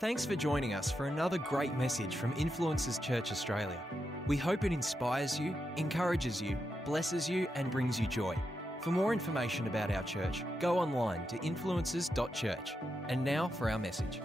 Thanks for joining us for another great message from Influencers Church Australia. We hope it inspires you, encourages you, blesses you, and brings you joy. For more information about our church, go online to influencers.church. And now for our message.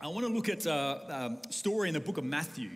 I want to look at a, a story in the book of Matthew.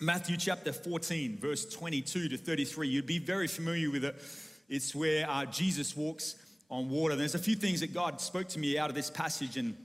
Matthew chapter 14, verse 22 to 33. You'd be very familiar with it. It's where uh, Jesus walks on water. There's a few things that God spoke to me out of this passage, and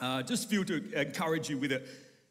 uh, just feel to encourage you with it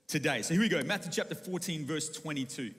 today. So here we go Matthew chapter 14, verse 22.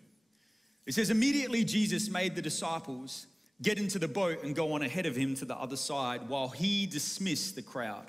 It says, Immediately Jesus made the disciples get into the boat and go on ahead of him to the other side while he dismissed the crowd.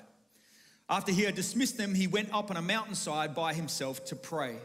After he had dismissed them, he went up on a mountainside by himself to pray.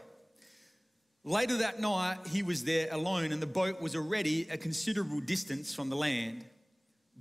Later that night, he was there alone, and the boat was already a considerable distance from the land,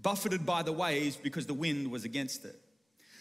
buffeted by the waves because the wind was against it.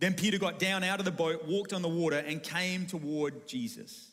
Then Peter got down out of the boat, walked on the water, and came toward Jesus.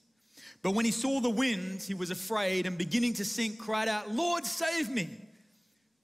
But when he saw the wind, he was afraid and beginning to sink, cried out, Lord, save me.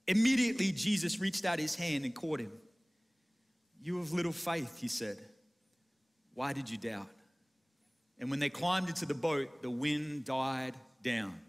Immediately, Jesus reached out his hand and caught him. You have little faith, he said. Why did you doubt? And when they climbed into the boat, the wind died down.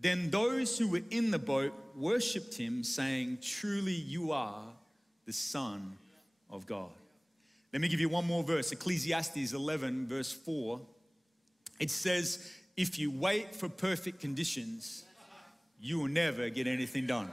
Then those who were in the boat worshipped him, saying, Truly you are the Son of God. Let me give you one more verse Ecclesiastes 11, verse 4. It says, If you wait for perfect conditions, you will never get anything done.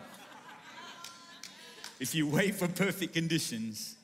if you wait for perfect conditions,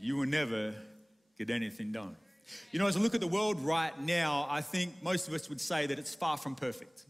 you will never get anything done. You know, as I look at the world right now, I think most of us would say that it's far from perfect.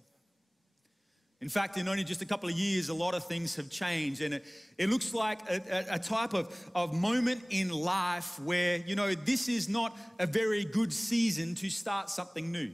In fact, in only just a couple of years, a lot of things have changed, and it, it looks like a, a, type of, of moment in life where, you know, this is not a very good season to start something new.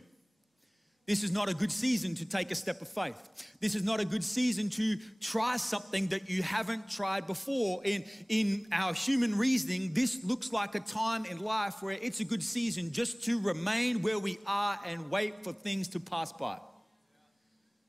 This is not a good season to take a step of faith. This is not a good season to try something that you haven't tried before. In, in our human reasoning, this looks like a time in life where it's a good season just to remain where we are and wait for things to pass by.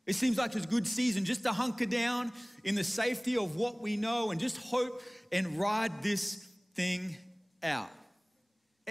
It seems like it's a good season just to hunker down in the safety of what we know and just hope and ride this thing out.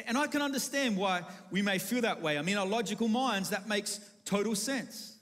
And I can understand why we may feel that way. I mean, our logical minds, that makes total sense.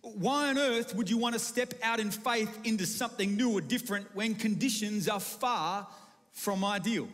Why on earth would you want to step out in faith into something new or different when conditions are far from ideal?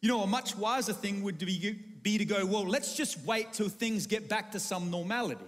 You know, a much wiser thing would be, to go, well, let's just wait till things get back to some normality.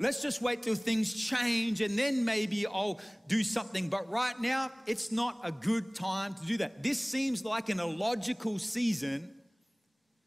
Let's just wait till things change and then maybe I'll do something. But right now, it's not a good time to do that. This seems like an illogical season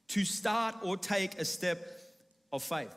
to start or take a step of faith.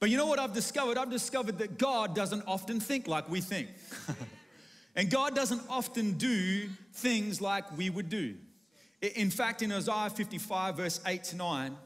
But you know what I've discovered? I've discovered that God doesn't often think like we think. and God doesn't often do things like we would do. In fact, in Isaiah 55, verse 8 to 9,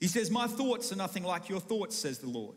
he says, My thoughts are nothing like your thoughts, says the Lord.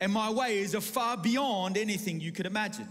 And my ways are far beyond anything you could imagine.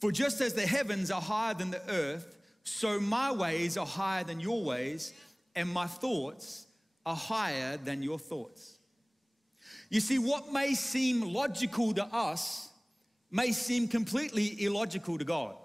For just as the heavens are higher than the earth, so my ways are higher than your ways, and my thoughts are higher than your thoughts. You see, what may seem logical to us may seem completely illogical to God.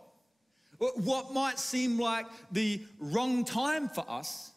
What might seem like the wrong time for us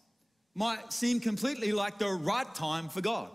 might seem completely like the right time for God.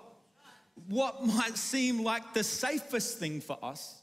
What might seem like the safest thing for us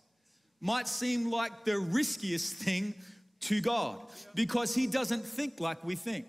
might seem like the riskiest thing to God because He doesn't think like we think.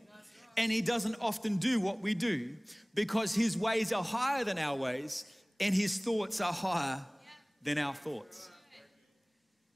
And He doesn't often do what we do because His ways are higher than our ways and his thoughts are higher than our thoughts.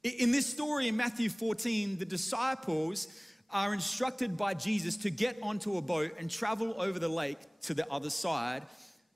In this story in Matthew 14, the disciples are instructed by Jesus to get onto a boat and travel over the lake to the other side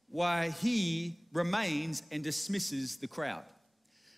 while he remains and dismisses the crowd.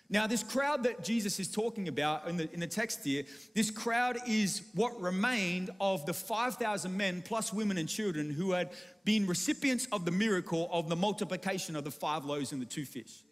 Now, this crowd that Jesus is talking about in the, in the text here, this crowd is what remained of the 5,000 men plus women and children who had been recipients of the miracle of the multiplication of the five loaves and the two fish.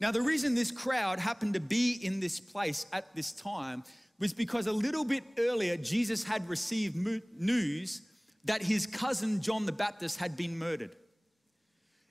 Now, the reason this crowd happened to be in this place at this time was because a little bit earlier, Jesus had received news that his cousin John the Baptist had been murdered.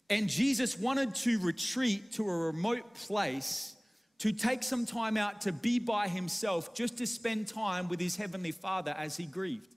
And Jesus wanted to retreat to a remote place to take some time out to be by himself, just to spend time with his heavenly Father as he grieved.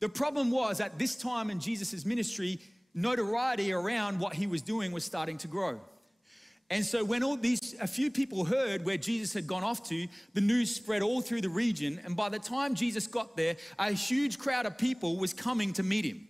The problem was at this time in Jesus' ministry, notoriety around what he was doing was starting to grow. And so when all these a few people heard where Jesus had gone off to, the news spread all through the region, and by the time Jesus got there, a huge crowd of people was coming to meet him.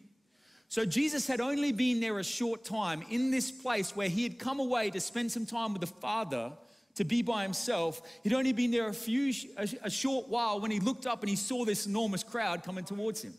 So Jesus had only been there a short time in this place where he had come away to spend some time with the Father to be by himself. He'd only been there a few a, short while when he looked up and he saw this enormous crowd coming towards him.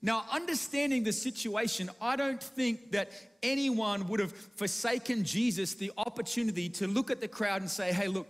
Now, understanding the situation, I don't think that anyone would have forsaken Jesus the opportunity to look at the crowd and say, "Hey, look,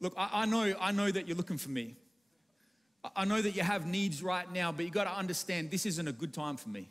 look, I, I know, I know that you're looking for me. I know that you have needs right now, but you got to understand this isn't a good time for me.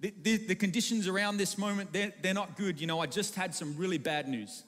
The, the, the, conditions around this moment, they're, they're not good. You know, I just had some really bad news.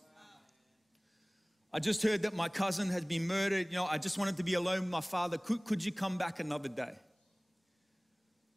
I just heard that my cousin has been murdered. You know, I just wanted to be alone with my father. Could, could you come back another day?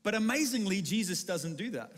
But amazingly, Jesus doesn't do that.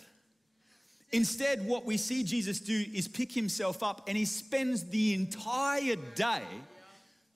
Instead, what we see Jesus do is pick himself up and he spends the entire day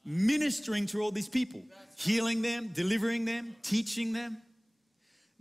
ministering to all these people, healing them, delivering them, teaching them.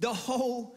The whole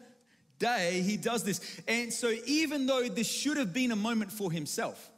day he does this. And so, even though this should have been a moment for himself,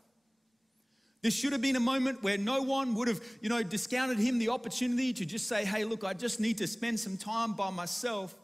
this should have been a moment where no one would have, you know, discounted him the opportunity to just say, hey, look, I just need to spend some time by myself.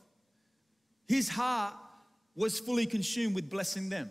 His heart was fully consumed with blessing them.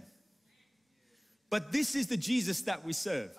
But this is the Jesus that we serve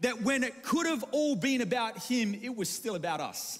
that when it could have all been about him, it was still about us.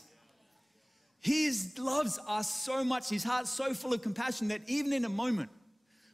He loves us so much, his heart's so full of compassion that even in a moment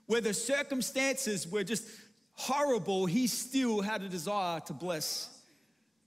where the circumstances were just horrible, he still had a desire to bless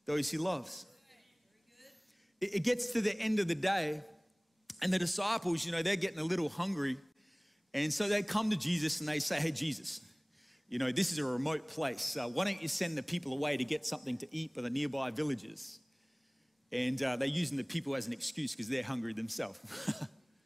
those he loves. It gets to the end of the day, and the disciples, you know, they're getting a little hungry. And so they come to Jesus and they say, Hey, Jesus, you know, this is a remote place. Uh, why don't you send the people away to get something to eat for the nearby villages? And uh, they're using the people as an excuse because they're hungry themselves.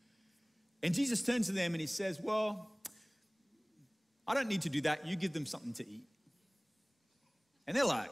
and Jesus turns to them and he says, Well, I don't need to do that. You give them something to eat. And they're like,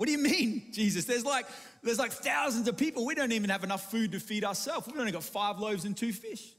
What do you mean, Jesus? There's like, there's like thousands of people. We don't even have enough food to feed ourselves. We've only got five loaves and two fish.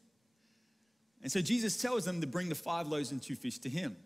And so Jesus tells them to bring the five loaves and two fish to him.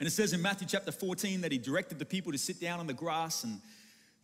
And it says in Matthew chapter 14 that he directed the people to sit down on the grass and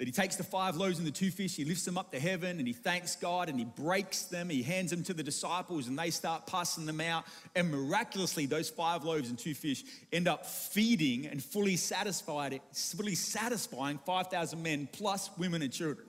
that he takes the five loaves and the two fish, he lifts them up to heaven and he thanks God and he breaks them, he hands them to the disciples and they start passing them out. And miraculously, those five loaves and two fish end up feeding and fully satisfied, fully satisfying 5,000 men plus women and children.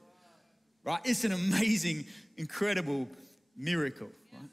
Right? It's an amazing, incredible miracle. Right?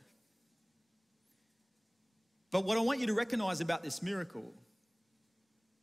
But what I want you to recognize about this miracle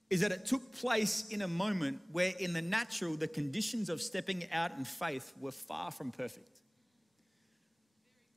is that it took place in a moment where, in the natural, the conditions of stepping out in faith were far from perfect.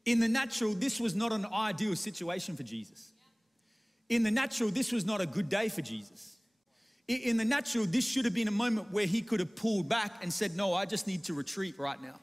In the natural, this was not an ideal situation for Jesus. In the natural, this was not a good day for Jesus. In the natural, this should have been a moment where he could have pulled back and said, No, I just need to retreat right now.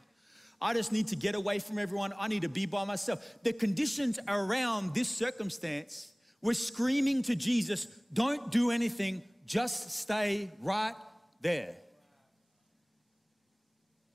I just need to get away from everyone. I need to be by myself. The conditions around this circumstance were screaming to Jesus, Don't do anything, just stay right there.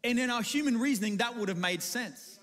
And in our human reasoning, that would have made sense.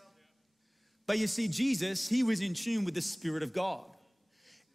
But you see, Jesus, he was in tune with the Spirit of God.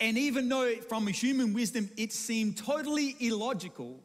And even though from human wisdom it seemed totally illogical,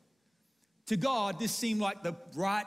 to God, this seemed like the right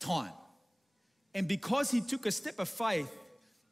time. And because he took a step of faith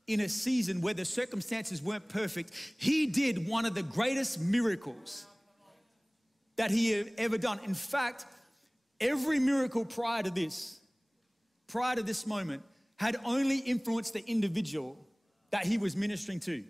in a season where the circumstances weren't perfect, he did one of the greatest miracles that he had ever done. In fact, every miracle prior to this, prior to this moment, had only influenced the individual that he was ministering to.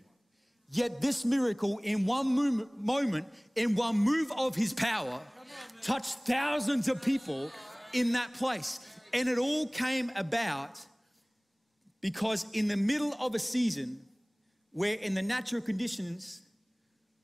Yet this miracle, in one moment, in one move of his power, touched thousands of people in that place. And it all came about because in the middle of a season where in the natural conditions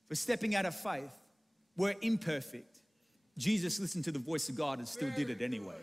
for stepping out of faith were imperfect, Jesus listened to the voice of God and still did it anyway.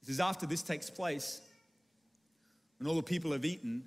This is after this takes place, when all the people have eaten,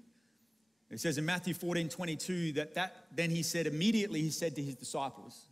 it says in Matthew 14 22 that, that then he said, immediately he said to his disciples,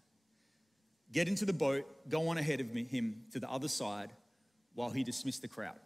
Get into the boat, go on ahead of me, him to the other side while he dismissed the crowd.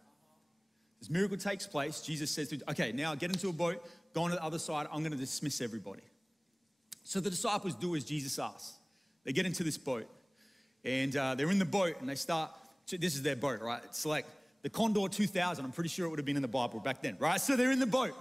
This miracle takes place. Jesus says, to, Okay, now get into a boat, go on to the other side. I'm going to dismiss everybody. So the disciples do as Jesus asks. They get into this boat and uh, they're in the boat and they start. This is their boat, right? It's like the Condor 2000. I'm pretty sure it would have been in the Bible back then, right? So they're in the boat.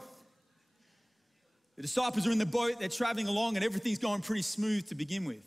The disciples are in the boat, they're traveling along, and everything's going pretty smooth to begin with.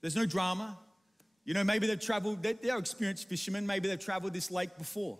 There's no drama. You know, maybe they've traveled, they're experienced fishermen, maybe they've traveled this lake before.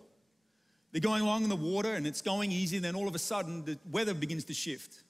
They're going along in the water and it's going easy, and then all of a sudden the weather begins to shift.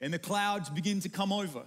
And the clouds begin to come over.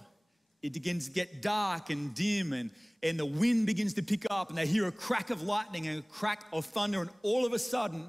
It begins to get dark and dim, and, and the wind begins to pick up, and they hear a crack of lightning and a crack of thunder, and all of a sudden,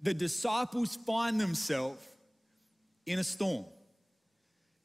the disciples find themselves in a storm.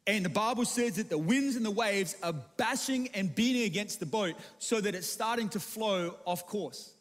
And the Bible says that the winds and the waves are bashing and beating against the boat so that it's starting to flow off course.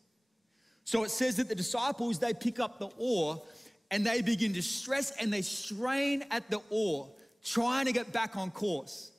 So it says that the disciples, they pick up the oar and they begin to stress and they strain at the oar, trying to get back on course.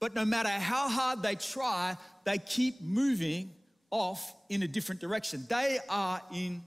But no matter how hard they try, they keep moving off in a different direction. They are in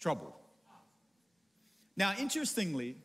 trouble. Now, interestingly,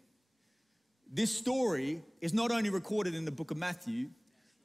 this story is not only recorded in the book of Matthew,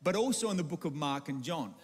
but also in the book of Mark and John.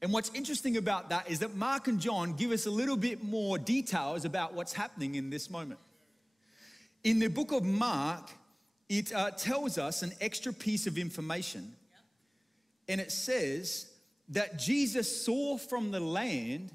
And what's interesting about that is that Mark and John give us a little bit more details about what's happening in this moment. In the book of Mark, it uh, tells us an extra piece of information. And it says that Jesus saw from the land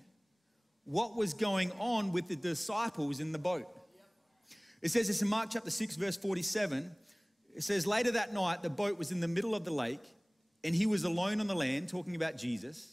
what was going on with the disciples in the boat. It says this in Mark chapter 6, verse 47. It says, Later that night, the boat was in the middle of the lake, and he was alone on the land, talking about Jesus.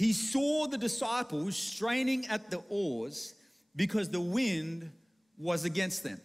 He saw the disciples straining at the oars because the wind was against them.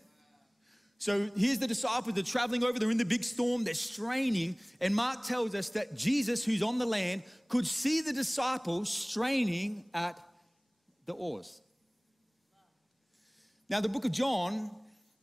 So here's the disciples, they're traveling over, they're in the big storm, they're straining. And Mark tells us that Jesus, who's on the land, could see the disciples straining at the oars. Now, the book of John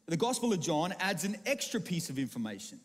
the Gospel of John adds an extra piece of information.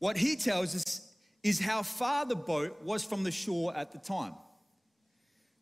What he tells us is how far the boat was from the shore at the time.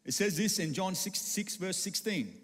It says this in John 6, 6 verse 16.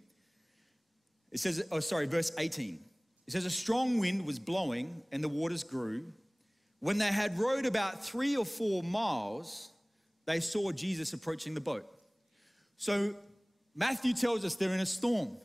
It says, oh, sorry, verse 18. It says, A strong wind was blowing and the waters grew. When they had rowed about three or four miles, they saw Jesus approaching the boat. So Matthew tells us they're in a storm.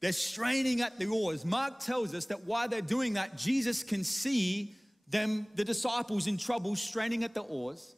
They're straining at the oars. Mark tells us that while they're doing that, Jesus can see them, the disciples in trouble, straining at the oars.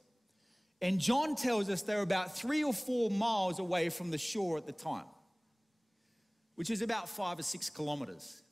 And John tells us they're about three or four miles away from the shore at the time, which is about five or six kilometers.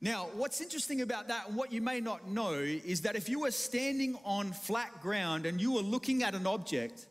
Now, what's interesting about that, and what you may not know, is that if you were standing on flat ground and you were looking at an object,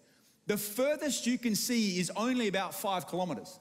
the furthest you can see is only about five kilometers.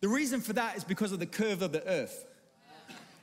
The reason for that is because of the curve of the earth.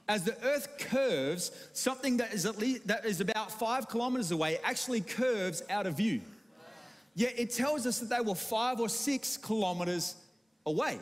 As the earth curves, something that is at least that is about five kilometers away actually curves out of view. Yet it tells us that they were five or six kilometers away.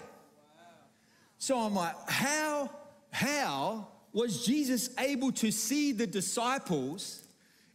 So I'm like, how, how was Jesus able to see the disciples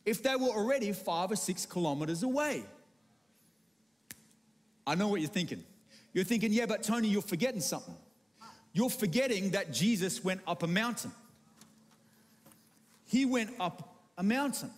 if they were already five or six kilometers away? I know what you're thinking. You're thinking, yeah, but Tony, you're forgetting something. You're forgetting that Jesus went up a mountain. He went up a mountain.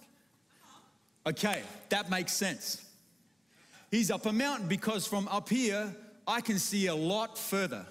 Okay, that makes sense. He's up a mountain because from up here, I can see a lot further.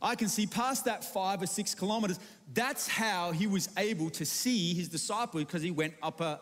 I can see past that five or six kilometers. That's how he was able to see his disciples because he went up a.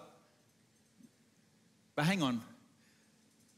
But hang on,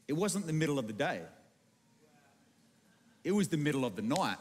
it wasn't the middle of the day. It was the middle of the night.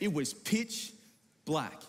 It was pitch black.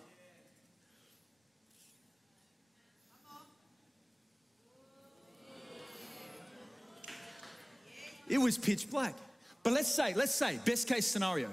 It was pitch black. But let's say, let's say, best case scenario.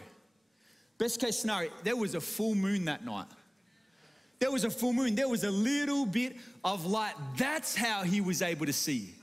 Best case scenario, there was a full moon that night. There was a full moon. There was a little bit of light. That's how he was able to see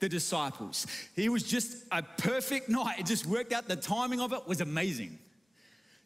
the disciples. He was just a perfect night. It just worked out. The timing of it was amazing.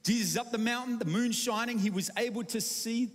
Jesus up the mountain, the moon shining. He was able to see.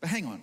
But hang on.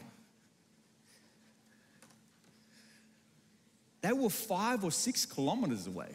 They were five or six kilometers away.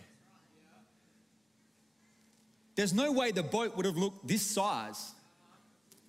There's no way the boat would have looked this size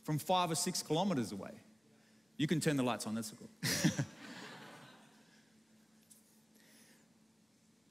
from five or six kilometers away. You can turn the lights on, that's cool.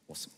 awesome.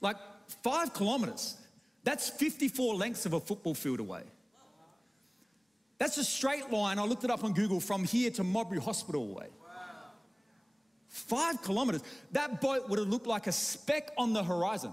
Like five kilometers, that's 54 lengths of a football field away. That's a straight line, I looked it up on Google, from here to Modbury Hospital away. Five kilometers. That boat would have looked like a speck on the horizon.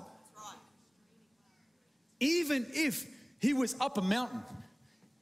Even if he was up a mountain,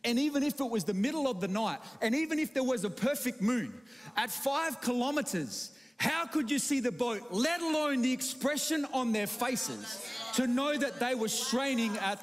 and even if it was the middle of the night, and even if there was a perfect moon, at five kilometers, how could you see the boat, let alone the expression on their faces, to know that they were straining at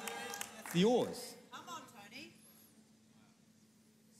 the oars? Come on, Tony.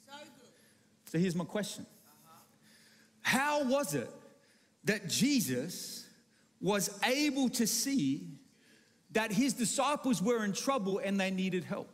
So good. So here's my question How was it that Jesus was able to see that his disciples were in trouble and they needed help.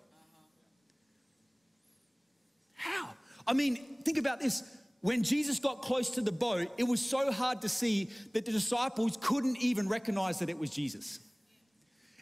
How? I mean, think about this. When Jesus got close to the boat, it was so hard to see that the disciples couldn't even recognize that it was Jesus.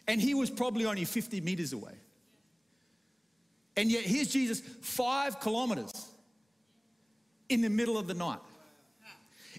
And he was probably only 50 meters away. And yet, here's Jesus five kilometers in the middle of the night.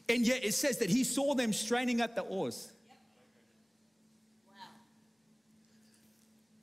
And yet it says that he saw them straining at the oars.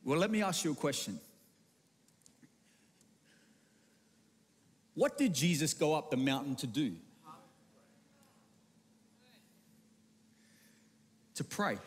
Well, let me ask you a question. What did Jesus go up the mountain to do? To pray.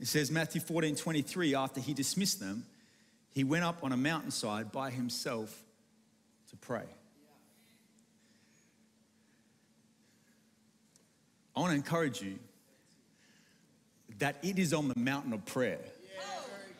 It says, Matthew 14 23, after he dismissed them, he went up on a mountainside by himself to pray. I want to encourage you that it is on the mountain of prayer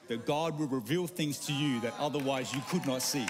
that God will reveal things to you that otherwise you could not see.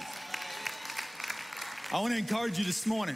I want to encourage you this morning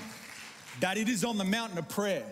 that it is on the mountain of prayer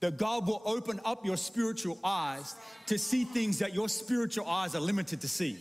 that God will open up your spiritual eyes to see things that your spiritual eyes are limited to see.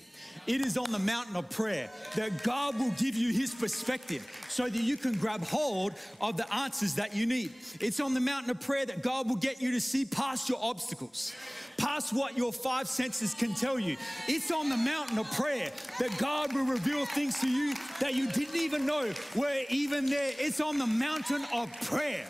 It is on the mountain of prayer that God will give you his perspective so that you can grab hold of the answers that you need. It's on the mountain of prayer that God will get you to see past your obstacles past what your five senses can tell you. It's on the mountain of prayer that God will reveal things to you that you didn't even know were even there. It's on the mountain of prayer.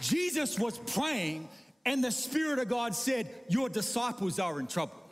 Jesus was praying, and the Spirit of God said, Your disciples are in trouble.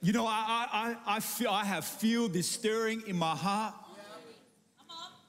You know, I, I, I, feel, I have feel this stirring in my heart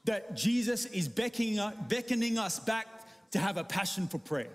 that Jesus is beckoning, beckoning us back to have a passion for prayer.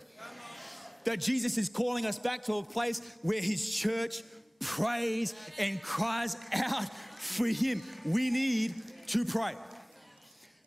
That Jesus is calling us back to a place where his church prays and cries out for him. We need to pray.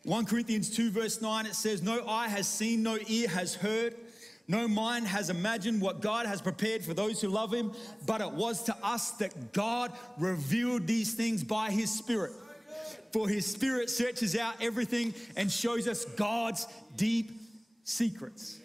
1 Corinthians 2, verse 9, it says, No eye has seen, no ear has heard, no mind has imagined what God has prepared for those who love him, but it was to us that God revealed these things by his Spirit. For his Spirit searches out everything and shows us God's deep secrets.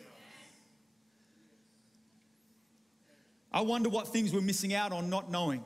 I wonder what things we're missing out on not knowing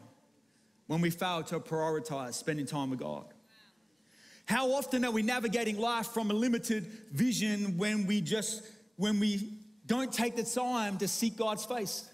when we fail to prioritize spending time with God. How often are we navigating life from a limited vision when we just when we don't take the time to seek God's face?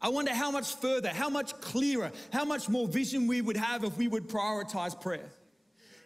I wonder how much further, how much clearer, how much more vision we would have if we would prioritize prayer.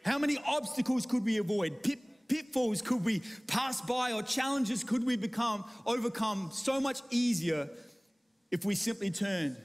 How many obstacles could we avoid? Pit, pitfalls could we pass by or challenges could we become overcome so much easier if we simply turn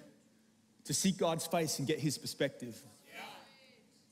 to seek God's face and get his perspective.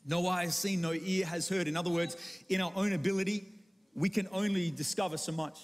No eye has seen, no ear has heard. In other words, in our own ability, we can only discover so much.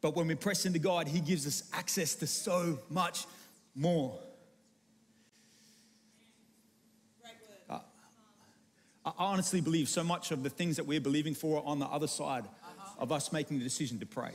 But when we press into God, He gives us access to so much more. Uh, I honestly believe so much of the things that we're believing for are on the other side of us making the decision to pray.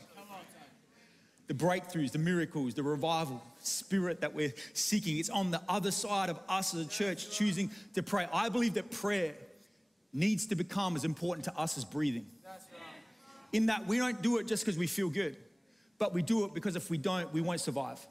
The breakthroughs, the miracles, the revival, spirit that we're seeking, it's on the other side of us as a church choosing to pray. I believe that prayer needs to become as important to us as breathing. In that we don't do it just because we feel good, but we do it because if we don't, we won't survive.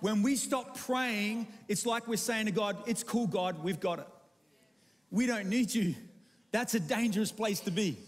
When we stop praying, it's like we're saying to God, It's cool, God, we've got it. We don't need you. That's a dangerous place to be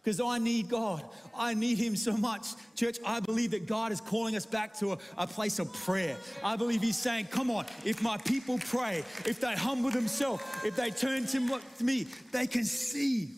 because I need God. I need Him so much. Church, I believe that God is calling us back to a, a, place of prayer. I believe He's saying, Come on, if my people pray, if they humble themselves, if they turn to me, they can see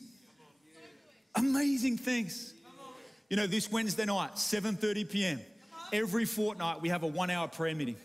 amazing things. You know, this Wednesday night, 7:30 p.m., every fortnight we have a one-hour prayer meeting.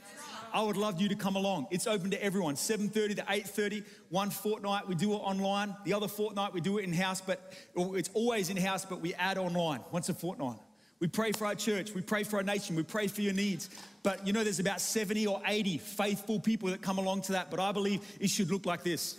I would love you to come along. It's open to everyone. 7:30 to 8:30. One fortnight we do it online. The other fortnight we do it in house, but it's always in house, but we add online once a fortnight. We pray for our church. We pray for our nation. We pray for your needs. But you know, there's about 70 or 80 faithful people that come along to that. But I believe it should look like this.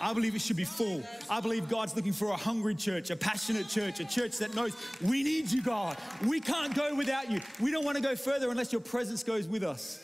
I believe it should be full. I believe God's looking for a hungry church, a passionate church, a church that knows we need you, God. We can't go without you. We don't want to go further unless your presence goes with us.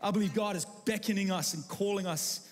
I believe God is beckoning us and calling us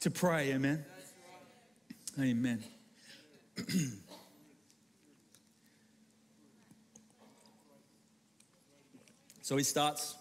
to pray. Amen. Amen. so he starts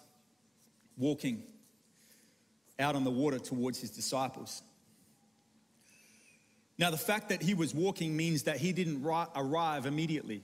walking out on the water towards his disciples. Now, the fact that he was walking means that he didn't arrive immediately.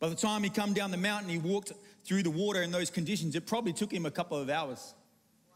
By the time he come down the mountain, he walked through the water in those conditions. It probably took him a couple of hours. Wow.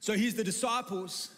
So here's the disciples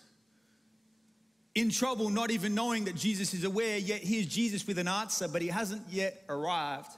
in trouble, not even knowing that Jesus is aware, yet here's Jesus with an answer, but he hasn't yet arrived.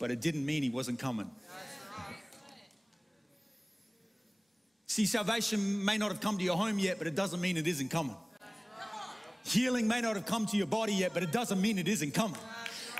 But it didn't mean he wasn't coming. See, salvation may not have come to your home yet, but it doesn't mean it isn't coming. Healing may not have come to your body yet, but it doesn't mean it isn't coming.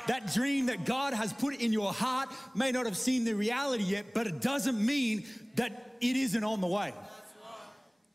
That dream that God has put in your heart may not have seen the reality yet, but it doesn't mean that it isn't on the way.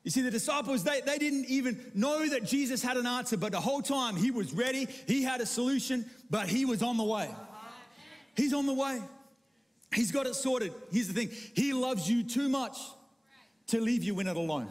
You see, the disciples, they, they didn't even know that Jesus had an answer, but the whole time he was ready, he had a solution, but he was on the way. He's on the way. He's got it sorted. Here's the thing He loves you too much to leave you in it alone.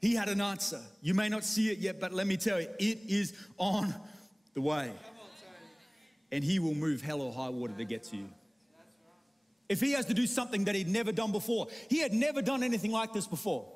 He had an answer. You may not see it yet, but let me tell you, it is on the way. And he will move hell or high water to get to you. If he has to do something that he'd never done before, he had never done anything like this before.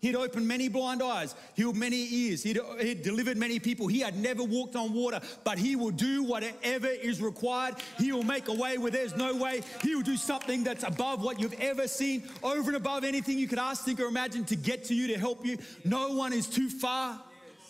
He'd opened many blind eyes, healed many ears, he'd, he'd, delivered many people. He had never walked on water, but he will do whatever is required. He will make a way where there's no way. He will do something that's above what you've ever seen, over and above anything you could ask, think, or imagine to get to you, to help you. No one is too far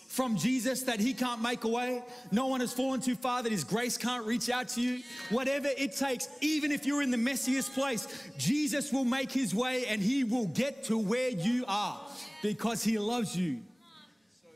from Jesus that he can't make a way. No one has fallen too far that his grace can't reach out to you. Whatever it takes, even if you're in the messiest place, Jesus will make his way and he will get to where you are because he loves you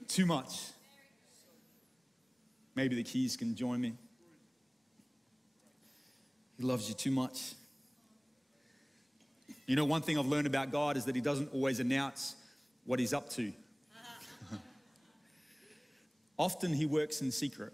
too much. Maybe the keys can join me. He loves you too much. You know, one thing I've learned about God is that he doesn't always announce what he's up to. Often he works in secret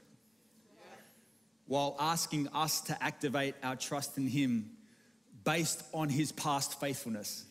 while asking us to activate our trust in him based on his past faithfulness.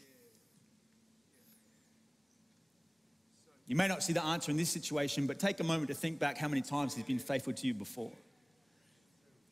You may not see the answer in this situation, but take a moment to think back how many times he's been faithful to you before.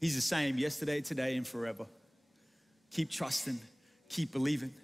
He's the same yesterday, today, and forever. Keep trusting, keep believing.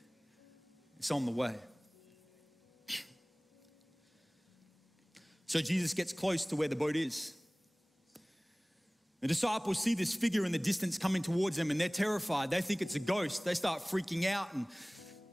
It's on the way. So Jesus gets close to where the boat is. The disciples see this figure in the distance coming towards them and they're terrified. They think it's a ghost. They start freaking out. And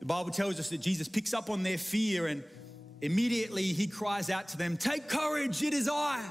the Bible tells us that Jesus picks up on their fear and immediately he cries out to them, Take courage, it is I.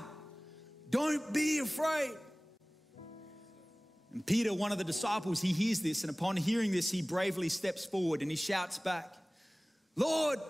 Don't be afraid. And Peter, one of the disciples, he hears this. And upon hearing this, he bravely steps forward and he shouts back, Lord,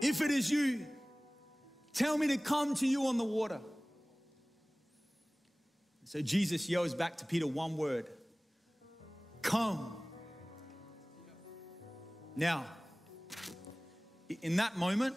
if it is you, Tell me to come to you on the water. So Jesus yells back to Peter one word Come. Now, in that moment,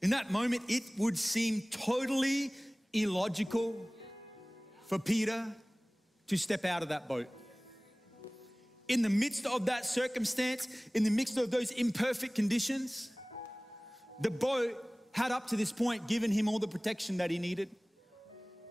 in that moment, it would seem totally illogical for Peter to step out of that boat. In the midst of that circumstance, in the midst of those imperfect conditions, the boat had up to this point given him all the protection that he needed.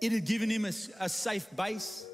It had given him a, a safe base,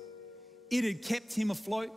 it had kept him afloat.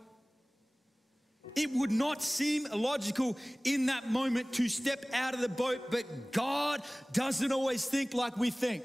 It would not seem logical in that moment to step out of the boat, but God doesn't always think like we think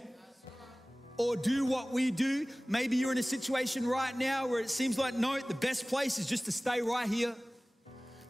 or do what we do. Maybe you're in a situation right now where it seems like, no, the best place is just to stay right here.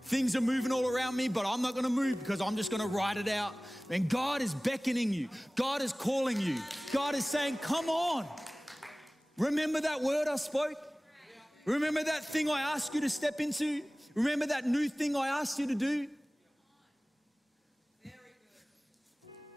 Things are moving all around me, but I'm not gonna move because I'm just gonna ride it out. And God is beckoning you, God is calling you, God is saying, Come on. Remember that word I spoke? Remember that thing I asked you to step into? Remember that new thing I asked you to do?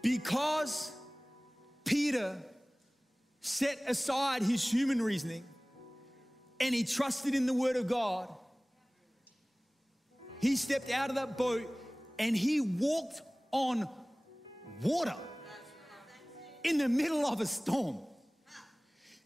Because Peter set aside his human reasoning and he trusted in the word of God, he stepped out of that boat and he walked on water in the middle of a storm.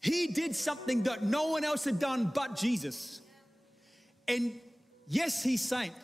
He did something that no one else had done but Jesus. And yes, he sank,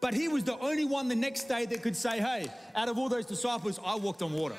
but he was the only one the next day that could say, Hey, out of all those disciples, I walked on water.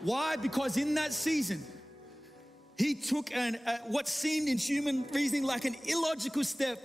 Why? Because in that season, he took an, uh, what seemed in human reasoning like an illogical step,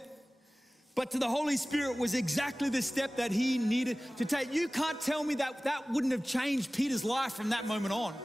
but to the Holy Spirit was exactly the step that he needed to take. You can't tell me that that wouldn't have changed Peter's life from that moment on.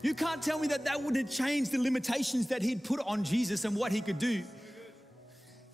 You can't tell me that that wouldn't have changed the limitations that he'd put on Jesus and what he could do.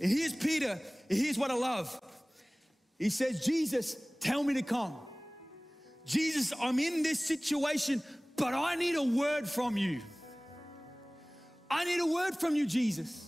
And here's Peter. Here's what I love. He says, Jesus, tell me to come. Jesus, I'm in this situation, but I need a word from you. I need a word from you, Jesus.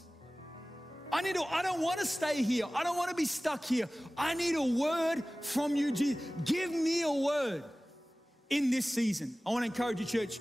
I need to, I don't want to stay here. I don't want to be stuck here. I need a word from you, Jesus. Give me a word in this season. I want to encourage you, church,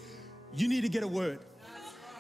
you need to get a word.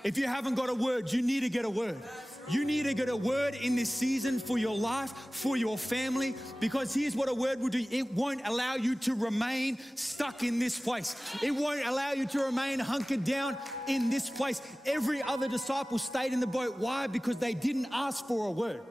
If you haven't got a word, you need to get a word. You need to get a word in this season for your life, for your family, because here's what a word will do it won't allow you to remain stuck in this place. It won't allow you to remain hunkered down in this place. Every other disciple stayed in the boat. Why? Because they didn't ask for a word.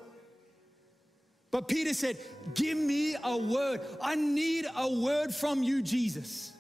But Peter said, Give me a word. I need a word from you, Jesus.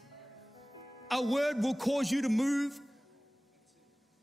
A word will cause you to move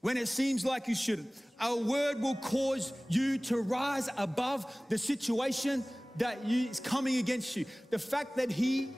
when it seems like you shouldn't. A word will cause you to rise above the situation that is coming against you. The fact that he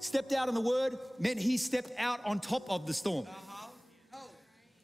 stepped out on the word meant he stepped out on top of the storm.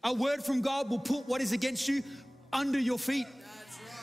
A word from God will put what is against you under your feet.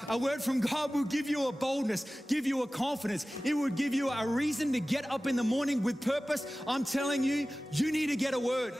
A word from God will give you a boldness, give you a confidence. It will give you a reason to get up in the morning with purpose. I'm telling you, you need to get a word.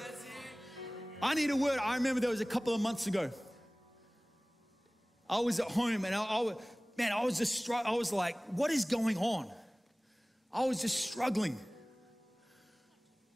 I need a word. I remember there was a couple of months ago. I was at home and I, I man, I was just, I was like, what is going on? I was just struggling.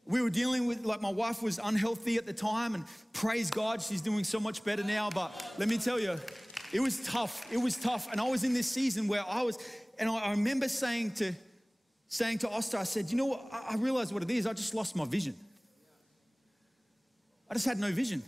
We were dealing with, like, my wife was unhealthy at the time, and praise God, she's doing so much better now. But let me tell you, it was tough. It was tough. And I was in this season where I was, and I remember saying to, saying to Oster, I said, you know what? I realized what it is. I just lost my vision. I just had no vision.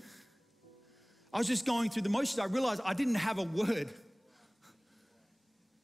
I was just going through the motions. I realized I didn't have a word.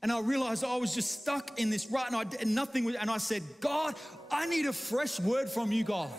And I realized I was just stuck in this rut and, I, and nothing was, and I said, God, I need a fresh word from you, God.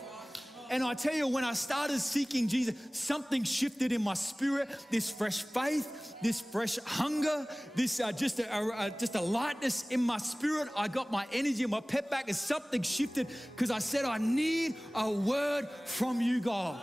And I tell you, when I started seeking Jesus, something shifted in my spirit. This fresh faith, this fresh hunger, this uh, just a, a, just a lightness in my spirit. I got my energy and my pep back, and something shifted because I said, I need a word from you, God.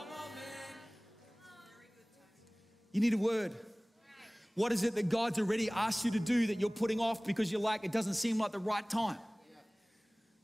You need a word. What is it that God's already asked you to do that you're putting off because you're like, it doesn't seem like the right time?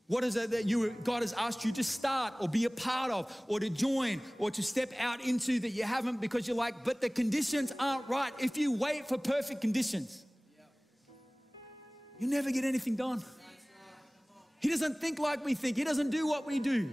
What is it that you, God has asked you to start or be a part of or to join or to step out into that you haven't because you're like, but the conditions aren't right. If you wait for perfect conditions, you never get anything done. He doesn't think like we think, He doesn't do what we do.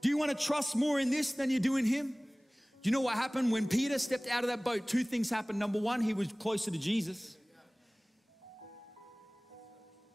Do you want to trust more in this than you do in Him? You know what happened when Peter stepped out of that boat? Two things happened. Number one, he was closer to Jesus.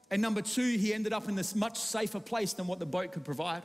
And number two, he ended up in this much safer place than what the boat could provide.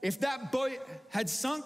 If that boat had sunk,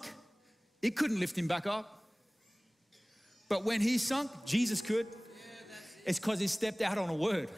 it couldn't lift him back up. But when he sunk, Jesus could. It's because he stepped out on a word.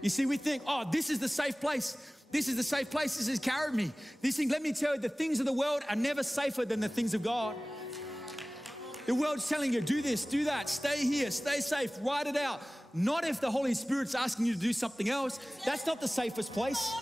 You see, we think, oh, this is the safe place. This is the safe place. This has carried me. This thing, let me tell you, the things of the world are never safer than the things of God. The world's telling you, do this, do that, stay here, stay safe, write it out. Not if the Holy Spirit's asking you to do something else. That's not the safest place.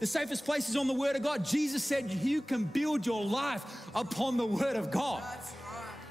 The safest place is on the Word of God. Jesus said you can build your life upon the Word of God.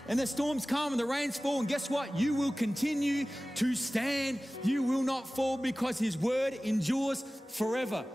And the storms come and the rains fall, and guess what? You will continue to stand. You will not fall because His Word endures forever.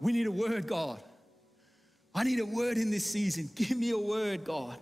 We need a word, God. I need a word in this season. Give me a word, God.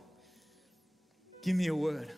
Give me a word.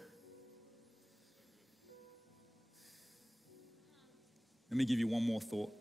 Let me give you one more thought,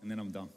and then I'm done.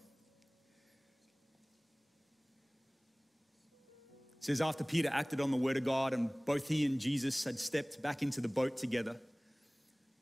It says, after Peter acted on the word of God, and both he and Jesus had stepped back into the boat together.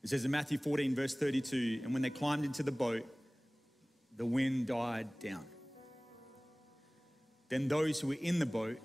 It says in Matthew 14, verse 32, and when they climbed into the boat, the wind died down. Then those who were in the boat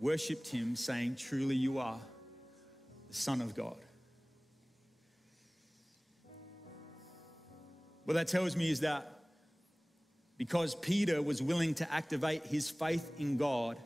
worshipped him, saying, Truly you are the Son of God. What that tells me is that because Peter was willing to activate his faith in God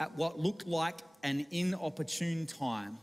at what looked like an inopportune time,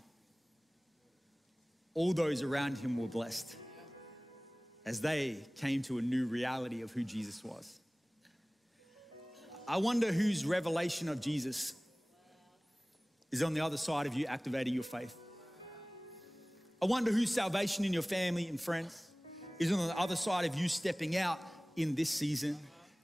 all those around him were blessed as they came to a new reality of who Jesus was. I wonder whose revelation of Jesus is on the other side of you activating your faith. I wonder whose salvation in your family and friends is on the other side of you stepping out in this season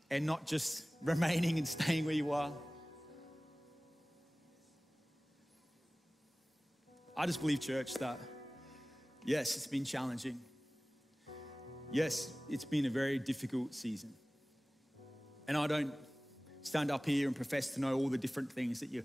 and not just remaining and staying where you are. I just believe, church, that yes, it's been challenging. Yes, it's been a very difficult season. And I don't stand up here and profess to know all the different things that you're,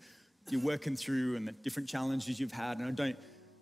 you're working through and the different challenges you've had. And I don't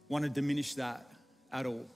want to diminish that at all.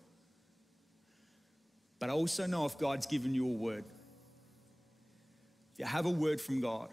But I also know if God's given you a word, if you have a word from God,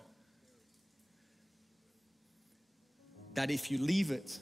that if you leave it,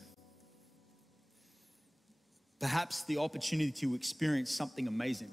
perhaps the opportunity to experience something amazing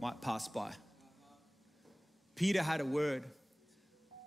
might pass by. Peter had a word,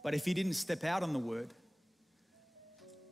but if he didn't step out on the word,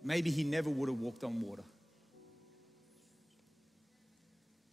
maybe he never would have walked on water.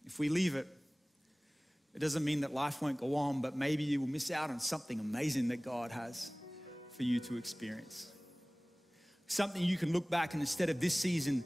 If we leave it, it doesn't mean that life won't go on, but maybe you will miss out on something amazing that God has for you to experience. Something you can look back and instead of this season,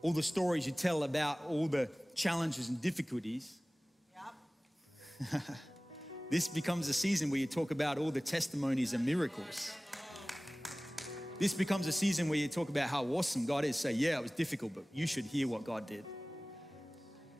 all the stories you tell about all the challenges and difficulties. this becomes a season where you talk about all the testimonies and miracles. This becomes a season where you talk about how awesome God is. Say, yeah, it was difficult, but you should hear what God did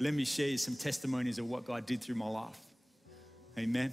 let me share you some testimonies of what God did through my life. Amen.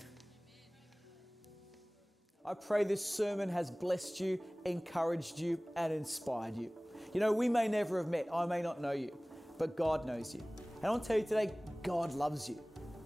I pray this sermon has blessed you, encouraged you, and inspired you. You know, we may never have met, I may not know you, but God knows you. And I want to tell you today, God loves you.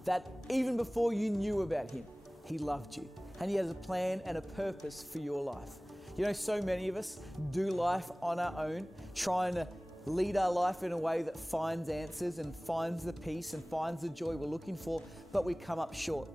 That even before you knew about Him, He loved you. And He has a plan and a purpose for your life. You know, so many of us do life on our own, trying to lead our life in a way that finds answers and finds the peace and finds the joy we're looking for, but we come up short.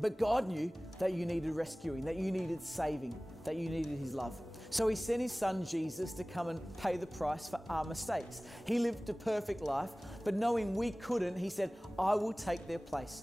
But God knew that you needed rescuing, that you needed saving, that you needed His love. So He sent His Son Jesus to come and pay the price for our mistakes. He lived a perfect life, but knowing we couldn't, He said, I will take their place.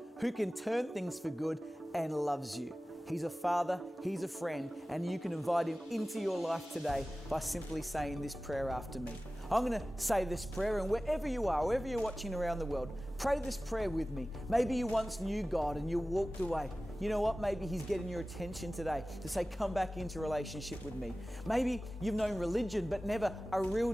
who can turn things for good, and loves you. He's a father, He's a friend, and you can invite Him into your life today by simply saying this prayer after me. I'm going to say this prayer, and wherever you are, wherever you're watching around the world, pray this prayer with me. Maybe you once knew God and you walked away. You know what? Maybe He's getting your attention today to say, Come back into relationship with me. Maybe you've known religion, but never a real,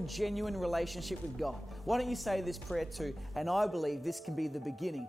genuine relationship with God. Why don't you say this prayer too? And I believe this can be the beginning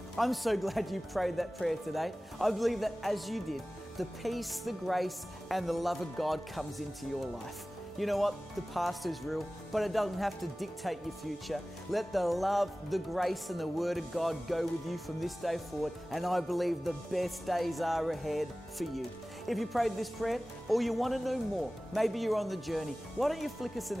I'm so glad you prayed that prayer today. I believe that as you did, the peace, the grace, and the love of God comes into your life. You know what? The past is real, but it doesn't have to dictate your future. Let the love, the grace, and the Word of God go with you from this day forward, and I believe the best days are ahead for you. If you prayed this prayer or you want to know more, maybe you're on the journey, why don't you flick us an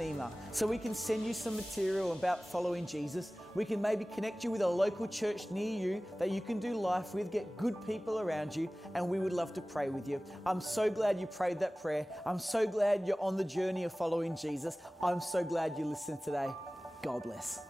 email so we can send you some material about following Jesus? We can maybe connect you with a local church near you that you can do life with, get good people around you, and we would love to pray with you. I'm so glad you prayed that prayer. I'm so glad you're on the journey of following Jesus. I'm so glad you listened today. God bless.